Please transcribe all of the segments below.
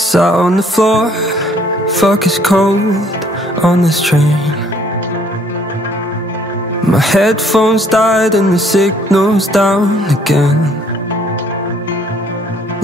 Sat on the floor, fuck it's cold on this train. My headphones died and the signal's down again.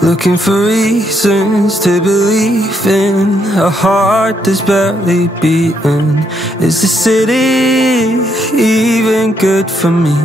Looking for reasons to believe in a heart that's barely beating. Is the city even good for me?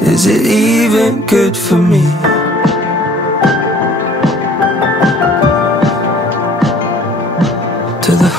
Is it even good for me?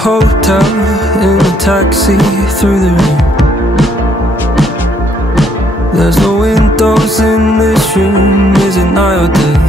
Hotel in a taxi through the rain. There's no windows in this room, is it night or day?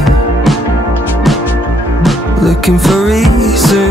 Looking for reasons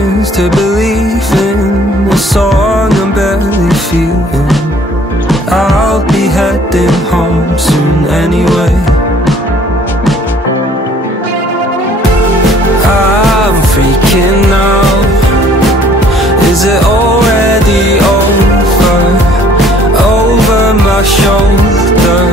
my shoulder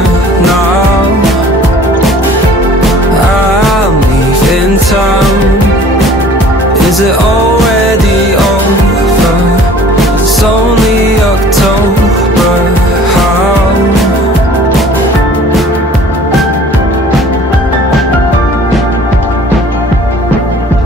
now. I'm leaving town. Is it already over? It's only October. How?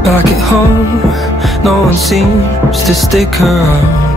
Back at home, no one seems to stick around.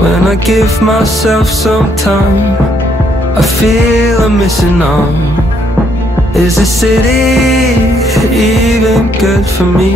When I give myself some time, I feel I'm missing out. Is the city even good for me?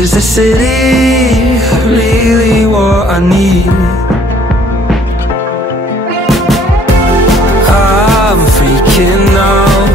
Is the city really what I need? I'm freaking out.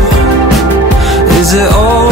Is it already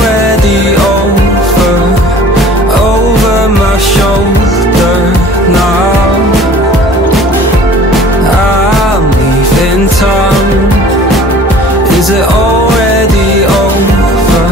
Is it already over?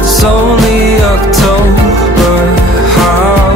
It's only October. How?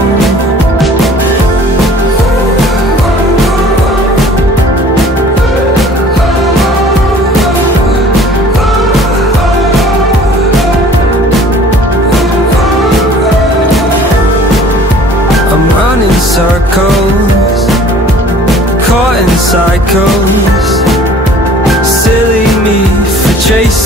I'm running circles, caught in cycles.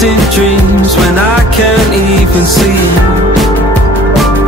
Chasing dreams when I can't even see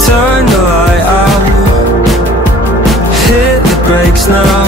Turn the light out, hit the brakes now.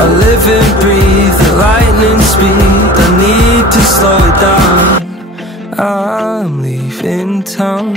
I live and breathe at lightning speed. I need to slow it down. I'm leaving town.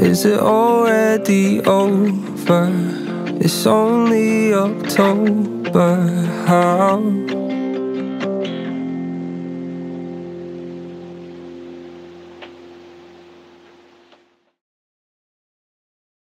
Is it already over? It's only October. How?